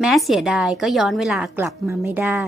แม้เสียดายก็ย้อนเวลากลับมาไม่ได้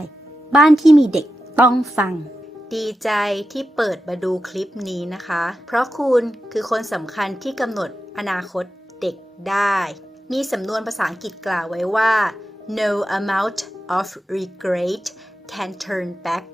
บ้านที่มีเด็กต้องฟัง ดีใจที่เปิดมาดูคลิปนี้นะคะ เพราะคุณคือคนสำคัญที่กำหนดอนาคตเด็กได้ มีสำนวนภาษาอังกฤษกล่าวไว้ว่า no amount of regret can turn back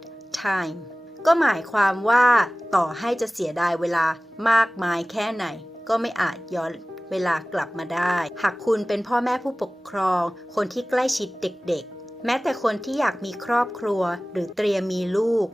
time ก็หมายความว่าต่อให้จะเสียดายเวลามากมายแค่ไหน ก็ไม่อาจย้อน เวลากลับมาได้ หากคุณเป็นพ่อแม่ผู้ปกครอง คนที่ใกล้ชิดเด็กๆ แม้แต่คนที่อยากมีครอบครัว หรือเตรียมมีลูก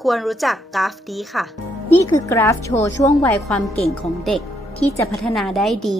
ควรรู้จักกราฟนี้ค่ะ นี่คือกราฟโชว์ช่วงวัยความเก่งของเด็กที่จะพัฒนาได้ดี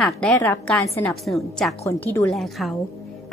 หากได้รับการสนับสนุนจากคนที่ดูแลเขา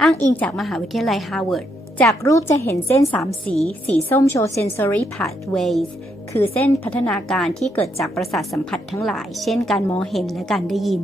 อ้างอิงจากมหาวิทยาลัยฮาร์วาร์ด จากรูปจะเห็นเส้น 3 สี สีส้มโชว์ sensory pathways คือเส้นพัฒนาการที่เกิดจากประสาทสัมผัสทั้งหลาย เช่นการมองเห็นและการได้ยิน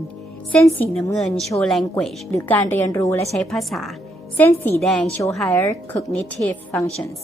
เส้นสีน้ำเงินโชว์ language หรือการเรียนรู้และใช้ภาษา เส้นสีแดงโชว์ higher cognitive functions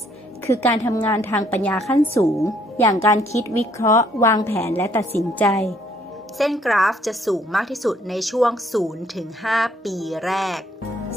คือการทำงานทางปัญญาขั้นสูง อย่างการคิดวิเคราะห์ วางแผนและตัดสินใจ เส้นกราฟจะสูงมากที่สุดในช่วง 0 ถึง 5 ปีแรก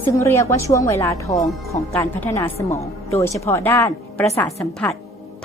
ซึ่งเรียกว่าช่วงเวลาทองของการพัฒนาสมอง โดยเฉพาะด้านประสาทสัมผัส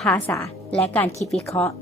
ภาษา และการคิดวิเคราะห์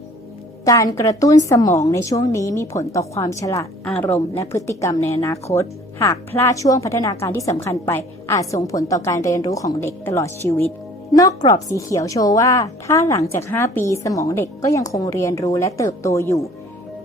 การกระตุ้นสมองในช่วงนี้มีผลต่อความฉลาดอารมณ์ และพฤติกรรมในอนาคต หากพลาดช่วงพัฒนาการที่สำคัญไป อาจส่งผลต่อการเรียนรู้ของเด็กตลอดชีวิตนอกกรอบสีเขียวโชว์ว่า ถ้าหลังจาก 5 ปีสมองเด็กก็ยังคงเรียนรู้และเติบโตอยู่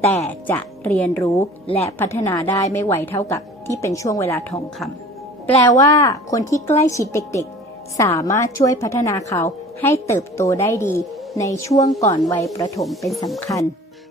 แต่จะเรียนรู้และพัฒนาได้ไม่ไวเท่ากับที่เป็นช่วงเวลาทองคำแปลว่าคนที่ใกล้ชิดเด็กๆ สามารถช่วยพัฒนาเขาให้เติบโตได้ดี ในช่วงก่อนวัยประถมเป็นสำคัญ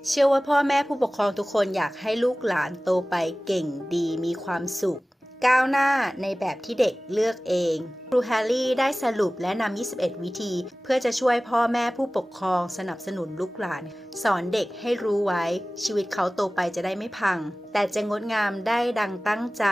เชื่อว่าพ่อแม่ผู้ปกครองทุกคนอยากให้ลูกหลานโตไปเก่งดีมีความสุข ก้าวหน้าในแบบที่เด็กเลือกเอง ครูแฮร์รี่ได้สรุปและนำ 21 วิธี เพื่อจะช่วยพ่อแม่ผู้ปกครองสนับสนุนลูกหลาน สอนเด็กให้รู้ไว้ ชีวิตเขาโตไปจะได้ไม่พัง แต่จะงดงามได้ดังตั้งใจ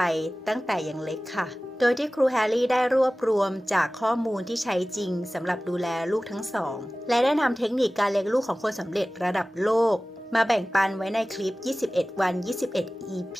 ตั้งแต่อย่างเล็กค่ะ โดยที่ครูแฮร์รี่ได้รวบรวมจากข้อมูลที่ใช้จริงสำหรับดูแลลูกทั้งสอง และได้นำเทคนิคการเลี้ยงลูกของคนสำเร็จระดับโลก มาแบ่งปันไว้ในคลิป 21 วัน 21 EP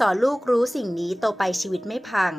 สอลูกรู้สิ่งนี้โตไปชีวิตไม่พัง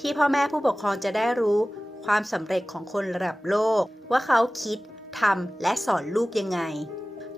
ที่พ่อแม่ผู้ปกครองจะได้รู้ความสำเร็จของคนระดับโลก ว่าเขาคิดทำและสอนลูกยังไง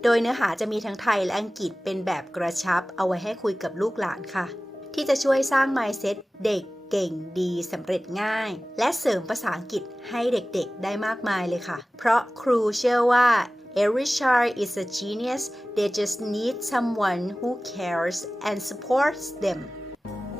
โดยเนื้อหาจะมีทั้งไทยและอังกฤษเป็นแบบกระชับ เอาไว้ให้คุยกับลูกหลานค่ะ ที่จะช่วยสร้าง mindset เด็กเก่งดีสำเร็จง่าย และเสริมภาษาอังกฤษให้เด็กๆ ได้มากมายเลยค่ะ เพราะครูเชื่อว่า every child is a genius they just need someone who cares and supports them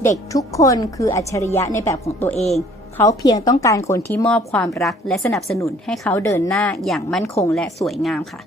เด็กทุกคนคืออัจฉริยะในแบบของตัวเอง เขาเพียงต้องการคนที่มอบความรักและสนับสนุนให้เขาเดินหน้าอย่างมั่นคงและสวยงามค่ะ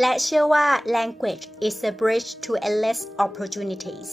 และเชื่อว่า language is a bridge to endless opportunities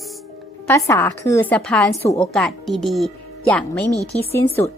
ภาษาคือสะพานสู่โอกาสดีๆ อย่างไม่มีที่สิ้นสุด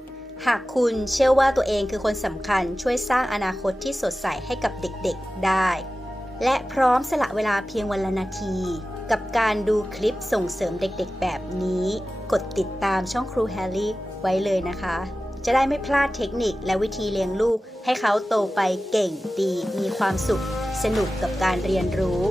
หากคุณเชื่อว่าตัวเองคือคนสำคัญช่วยสร้างอนาคตที่สดใสให้กับเด็กๆได้ และพร้อมสละเวลาเพียงวันละนาที กับการดูคลิปส่งเสริมเด็กๆแบบนี้ กดติดตามช่องครูแฮร์รี่ไว้เลยนะคะ จะได้ไม่พลาดเทคนิคและวิธีเลี้ยงลูก ให้เขาโตไปเก่งดี มีความสุข สนุกกับการเรียนรู้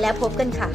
แล้วพบกันค่ะ